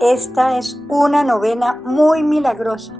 Esta es una novena muy milagrosa.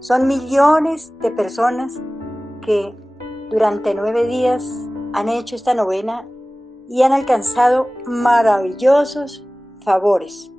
Son millones de personas que durante nueve días han hecho esta novena y han alcanzado maravillosos favores.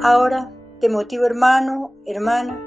Ahora te motivo hermano, hermana,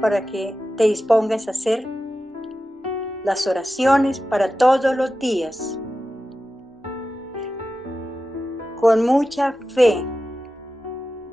para que te dispongas a hacer las oraciones para todos los días. Con mucha fe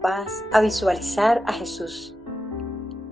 vas a visualizar a Jesús.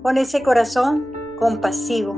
Con ese corazón compasivo,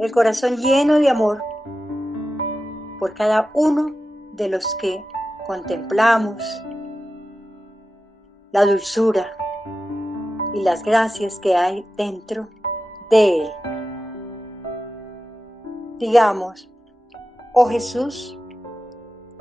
el corazón lleno de amor por cada uno de los que contemplamos la dulzura y las gracias que hay dentro de Él. Digamos, oh Jesús,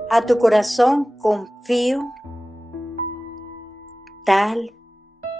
a tu corazón confío tal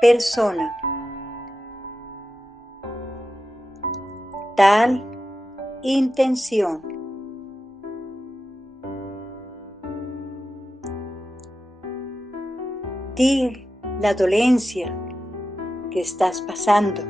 persona, tal intención ti la dolencia que estás pasando.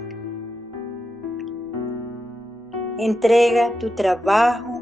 Entrega tu trabajo,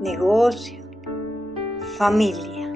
negocio, familia.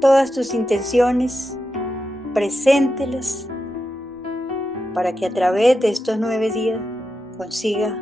Todas tus intenciones, preséntelas para que a través de estos nueve días consiga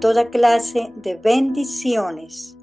toda clase de bendiciones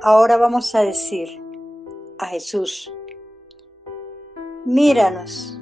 Ahora vamos a decir a Jesús, míranos.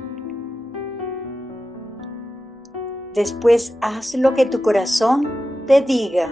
Después haz lo que tu corazón te diga.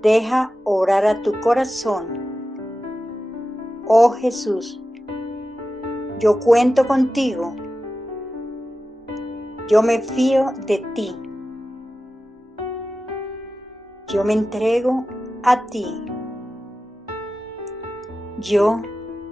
Deja orar a tu corazón. Oh Jesús, yo cuento contigo. Yo me fío de ti. Yo me entrego a ti. Yo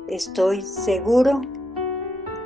estoy seguro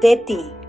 de ti.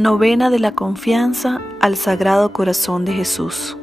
Novena de la confianza al Sagrado Corazón de Jesús.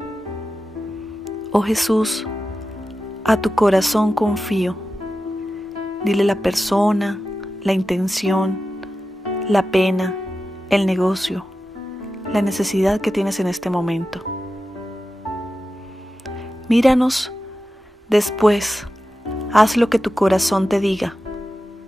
Oh Jesús, a tu corazón confío. Dile la persona, la intención, la pena, el negocio la necesidad que tienes en este momento. Míranos después, haz lo que tu corazón te diga.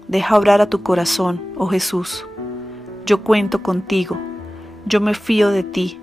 Deja obrar a tu corazón, oh Jesús. Yo cuento contigo, yo me fío de ti,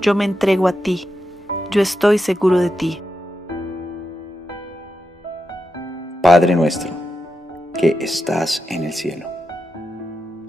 yo me entrego a ti, yo estoy seguro de ti. Padre nuestro, que estás en el cielo,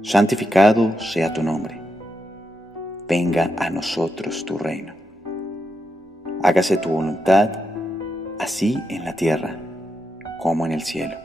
santificado sea tu nombre venga a nosotros tu reino. Hágase tu voluntad, así en la tierra como en el cielo.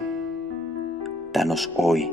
Danos hoy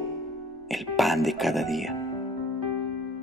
el pan de cada día.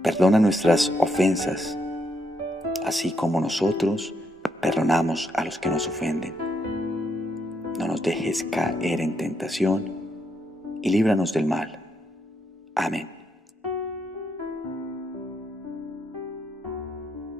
Perdona nuestras ofensas, así como nosotros perdonamos a los que nos ofenden. No nos dejes caer en tentación y líbranos del mal. Amén.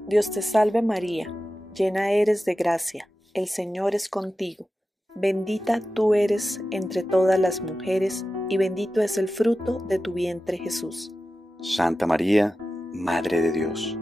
Dios te salve María, llena eres de gracia, el Señor es contigo, bendita tú eres entre todas las mujeres, y bendito es el fruto de tu vientre Jesús. Santa María, Madre de Dios,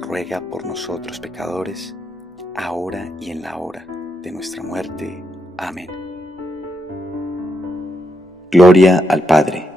ruega por nosotros pecadores, ahora y en la hora de nuestra muerte. Amén. Gloria al Padre,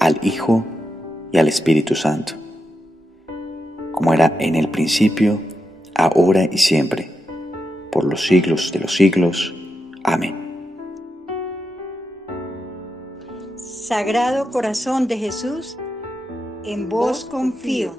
al Hijo y al Espíritu Santo como era en el principio, ahora y siempre, por los siglos de los siglos. Amén. Sagrado Corazón de Jesús, en vos confío.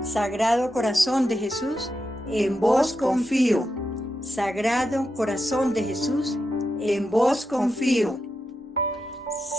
Sagrado Corazón de Jesús, en vos confío. Sagrado Corazón de Jesús, en vos confío.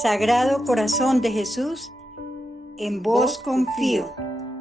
Sagrado Corazón de Jesús, en vos confío.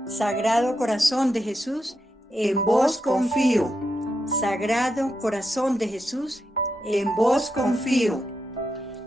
Sagrado Corazón de Jesús, en vos confío. Sagrado Corazón de Jesús, en vos confío.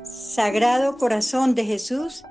Sagrado Corazón de Jesús,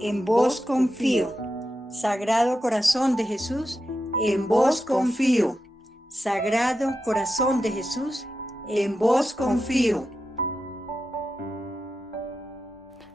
en vos confío. Sagrado Corazón de Jesús, en vos confío. Sagrado Corazón de Jesús, en vos confío.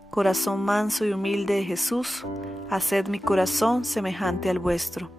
Corazón manso y humilde de Jesús, haced mi corazón semejante al vuestro.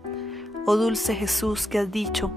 Oh dulce Jesús que has dicho,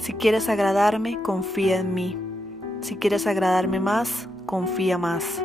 si quieres agradarme, confía en mí. Si quieres agradarme más, confía más.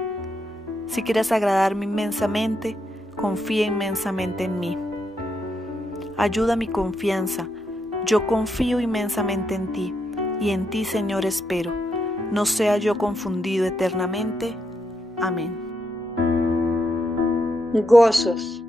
Si quieres agradarme inmensamente, confía inmensamente en mí. Ayuda mi confianza, yo confío inmensamente en ti, y en ti, Señor, espero. No sea yo confundido eternamente. Amén. Gozos.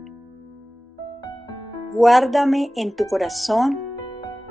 Guárdame en tu corazón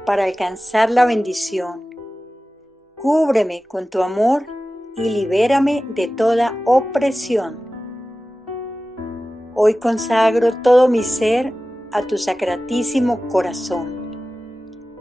para alcanzar la bendición. Cúbreme con tu amor y libérame de toda opresión. Hoy consagro todo mi ser a tu sacratísimo corazón.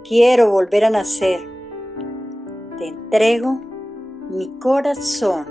Quiero volver a nacer. Te entrego mi corazón.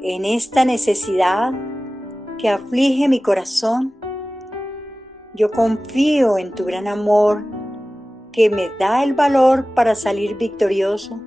En esta necesidad que aflige mi corazón, yo confío en tu gran amor que me da el valor para salir victorioso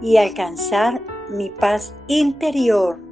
y alcanzar mi paz interior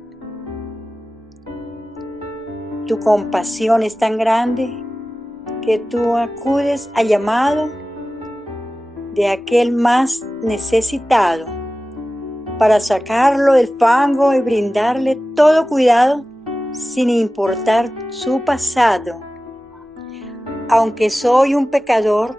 tu compasión es tan grande que tú acudes al llamado de aquel más necesitado para sacarlo del fango y brindarle todo cuidado sin importar su pasado. Aunque soy un pecador,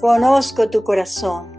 conozco tu corazón,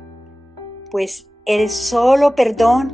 pues eres solo perdón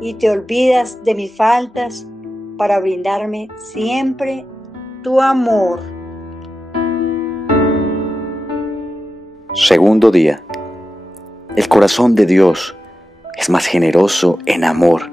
y te olvidas de mis faltas para brindarme siempre tu amor. Segundo día. El corazón de Dios es más generoso en amor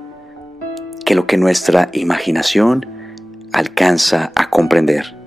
que lo que nuestra imaginación alcanza a comprender.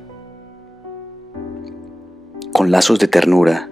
Con lazos de ternura,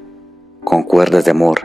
con cuerdas de amor,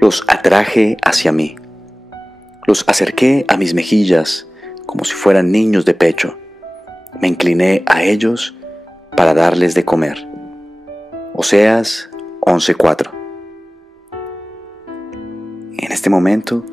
los atraje hacia mí. Los acerqué a mis mejillas como si fueran niños de pecho. Me incliné a ellos para darles de comer. Oseas 11:4 En este momento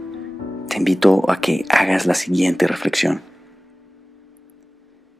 te invito a que hagas la siguiente reflexión.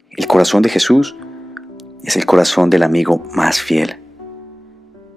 El corazón de Jesús es el corazón del amigo más fiel,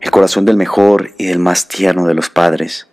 el corazón del mejor y del más tierno de los padres,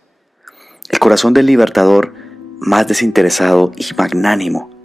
el corazón del libertador más desinteresado y magnánimo,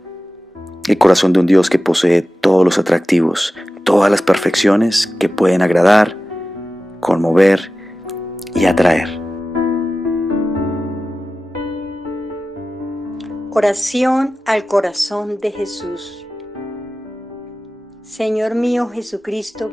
el corazón de un Dios que posee todos los atractivos, todas las perfecciones que pueden agradar, conmover y atraer. Oración al corazón de Jesús. Señor mío Jesucristo,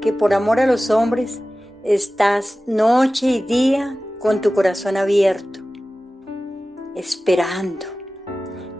que por amor a los hombres estás noche y día con tu corazón abierto, esperando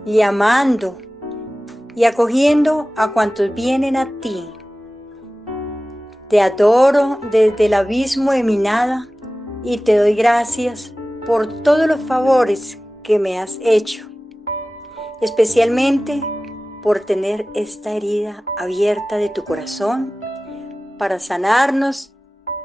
y amando y acogiendo a cuantos vienen a ti. Te adoro desde el abismo de mi nada y te doy gracias por todos los favores que me has hecho, especialmente por tener esta herida abierta de tu corazón para sanarnos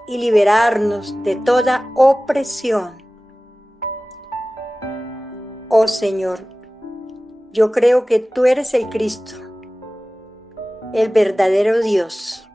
y liberarnos de toda opresión. Oh Señor, yo creo que tú eres el Cristo, el verdadero Dios,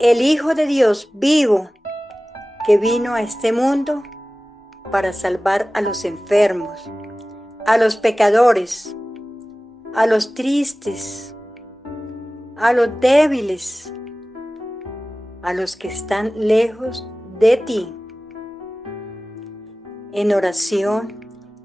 el Hijo de Dios vivo que vino a este mundo para salvar a los enfermos, a los pecadores, a los tristes, a los débiles, a los que están lejos de ti. En oración,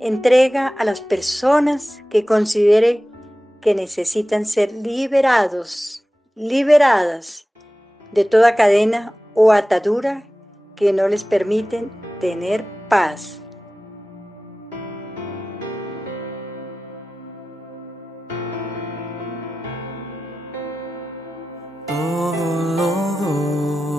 entrega a las personas que considere que necesitan ser liberados, liberadas de toda cadena o atadura que no les permiten tener paz.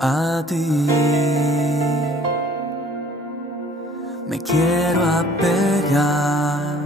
A ti. me quiero apegar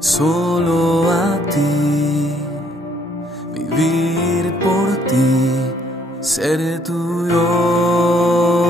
solo a ti, vivir por ti, ser tuyo.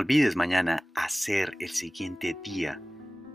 Olvides mañana hacer el siguiente día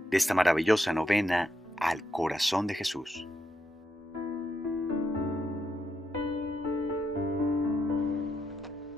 de esta maravillosa novena al corazón de Jesús.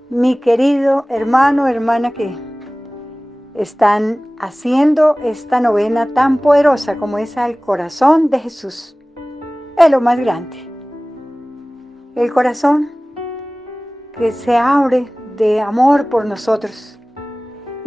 Mi querido hermano, hermana que están haciendo esta novena tan poderosa como es al corazón de Jesús. Es lo más grande. El corazón que se abre de amor por nosotros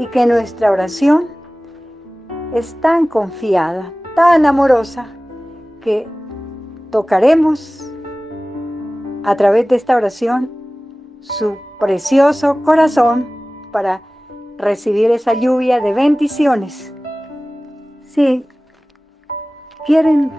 y que nuestra oración es tan confiada, tan amorosa, que tocaremos a través de esta oración su precioso corazón para recibir esa lluvia de bendiciones. Si quieren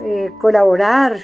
eh, colaborar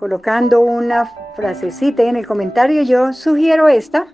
colocando una frasecita en el comentario, yo sugiero esta.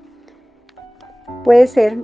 Puede ser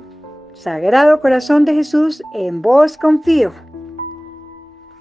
Sagrado Corazón de Jesús, en vos confío.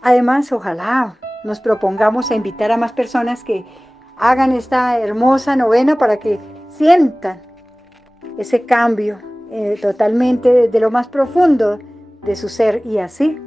Además, ojalá nos propongamos a invitar a más personas que hagan esta hermosa novena para que sientan ese cambio eh, totalmente desde lo más profundo de su ser y así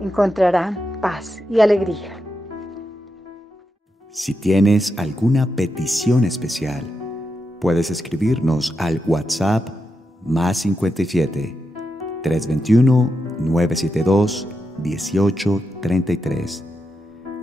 encontrarán paz y alegría. Si tienes alguna petición especial, puedes escribirnos al WhatsApp más 57 321 972 1833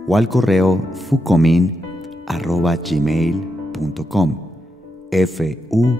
o al correo fucomin arroba f u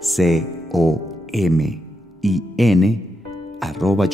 c o m i n arroba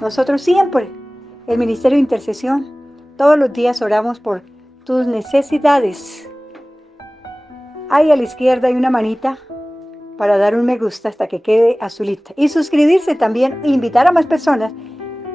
Nosotros siempre, el Ministerio de Intercesión, todos los días oramos por tus necesidades Ahí a la izquierda hay una manita para dar un me gusta hasta que quede azulita. Y suscribirse también, invitar a más personas.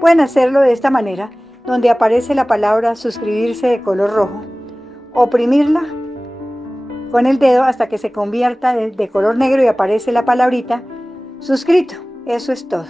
Pueden hacerlo de esta manera, donde aparece la palabra suscribirse de color rojo. Oprimirla con el dedo hasta que se convierta de, de color negro y aparece la palabrita suscrito. Eso es todo.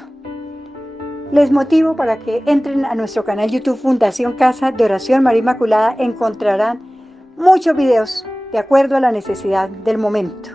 Les motivo para que entren a nuestro canal YouTube Fundación Casa de Oración María Inmaculada. Encontrarán muchos videos de acuerdo a la necesidad del momento.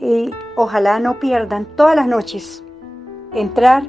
Y ojalá no pierdan todas las noches entrar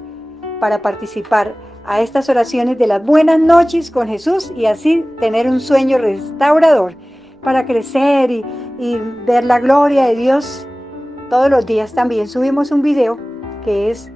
para participar a estas oraciones de las buenas noches con Jesús y así tener un sueño restaurador para crecer y, ver la gloria de Dios todos los días. También subimos un video que es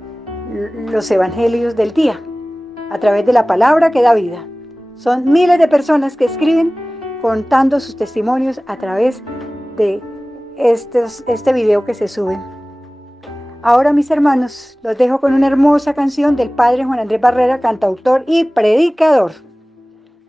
los evangelios del día a través de la palabra que da vida. Son miles de personas que escriben contando sus testimonios a través de este video que se sube. Ahora mis hermanos, los dejo con una hermosa canción del Padre Juan Andrés Barrera, cantautor y predicador.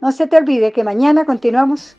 No se te olvide que mañana continuamos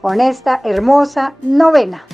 con esta hermosa novena.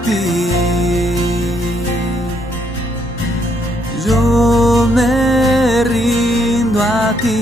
Ti. Yo me rindo a ti.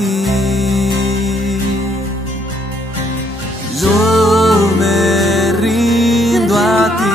Yo me rindo a ti.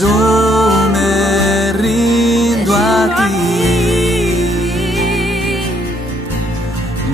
Yo me rindo a ti.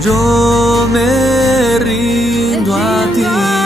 Yo me rindo a ti.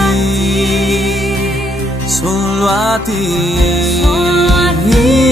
Solo a ti.